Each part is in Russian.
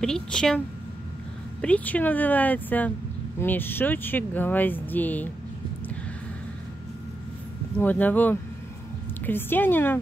притча. Притча называется «Мешочек гвоздей». У одного крестьянина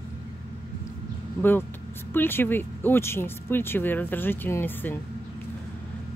был вспыльчивый, очень вспыльчивый, раздражительный сын.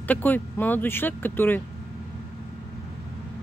Такой молодой человек, который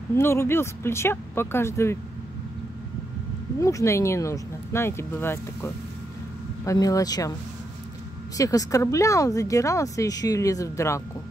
ну, рубил с плеча по каждой нужно и не нужно. Знаете, бывает такое по мелочам. Всех оскорблял, задирался, еще и лез в драку.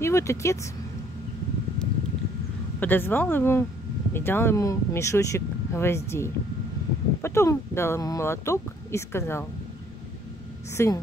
И вот отец подозвал его и дал ему мешочек гвоздей. Потом дал ему молоток и сказал, сын,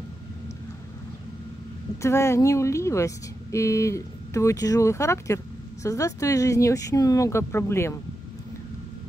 твоя неуливость и твой тяжелый характер создаст в твоей жизни очень много проблем.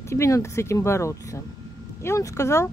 Тебе надо с этим бороться. И он сказал,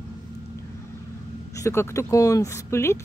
что как только он вспылит,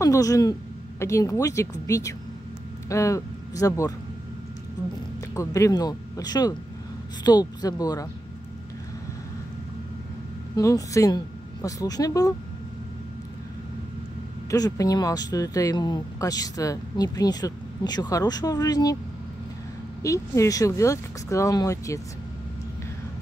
он должен один гвоздик вбить э, в забор. Такое бревно, большой столб забора. Ну, сын послушный был. Тоже понимал, что это ему качество не принесет ничего хорошего в жизни. И решил делать, как сказал ему отец.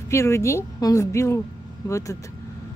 В первый день он вбил в, этот,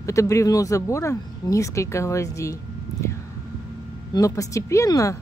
это бревно забора несколько гвоздей. Но постепенно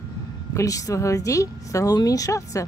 количество гвоздей стало уменьшаться.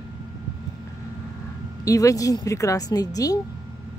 И в один прекрасный день,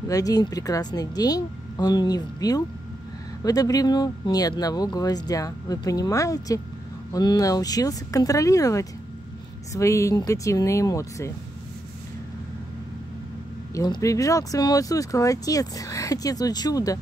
в один прекрасный день он не вбил в это бревно ни одного гвоздя. Вы понимаете? Он научился контролировать свои негативные эмоции. И он прибежал к своему отцу и сказал, отец, отец, вот чудо,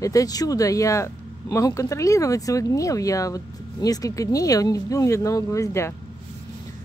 это чудо, я могу контролировать свой гнев, я вот несколько дней я не вбил ни одного гвоздя.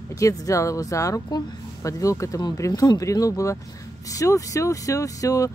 Отец взял его за руку, подвел к этому бревну, бревну было все, все, все, все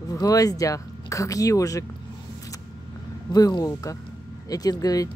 в гвоздях, как ежик в иголках. Отец говорит,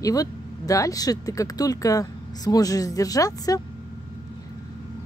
и вот дальше ты как только сможешь сдержаться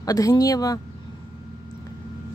от гнева,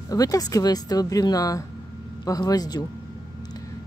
вытаскивая из этого бревна по гвоздю.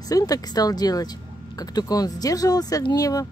Сын так и стал делать. Как только он сдерживался гнева,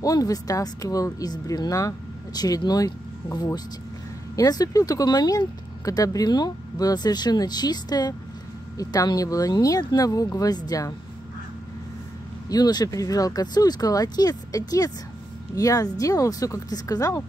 он вытаскивал из бревна очередной гвоздь. И наступил такой момент, когда бревно было совершенно чистое, и там не было ни одного гвоздя. Юноша прибежал к отцу и сказал, отец, отец, я сделал все, как ты сказал.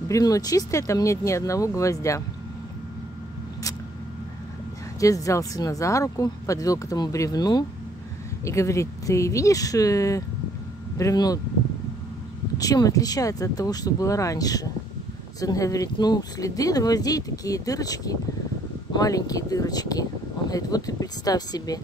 Бревно чистое, там нет ни одного гвоздя. Отец взял сына за руку, подвел к этому бревну и говорит, ты видишь э, бревно, чем отличается от того, что было раньше? Сын говорит, ну, следы гвоздей, такие дырочки, маленькие дырочки. Он говорит, вот и представь себе,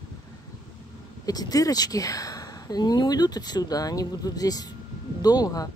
эти дырочки не уйдут отсюда, они будут здесь долго,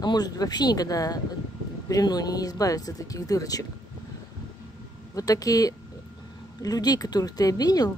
а может вообще никогда бревно не избавится от этих дырочек. Вот такие людей, которых ты обидел,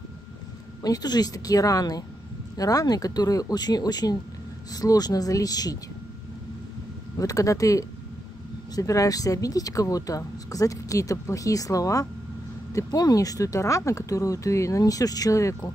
у них тоже есть такие раны. Раны, которые очень-очень сложно залечить. Вот когда ты собираешься обидеть кого-то, сказать какие-то плохие слова, ты помнишь, что это рана, которую ты нанесешь человеку,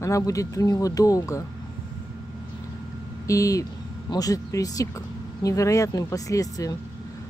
она будет у него долго. И может привести к невероятным последствиям.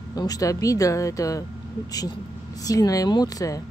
Потому что обида – это очень сильная эмоция.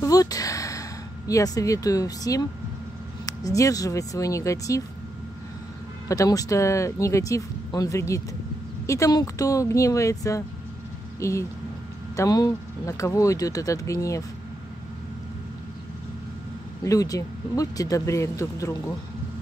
Вот я советую всем сдерживать свой негатив, потому что негатив, он вредит и тому, кто гневается, и тому, на кого идет этот гнев. Люди, будьте добрее друг к другу.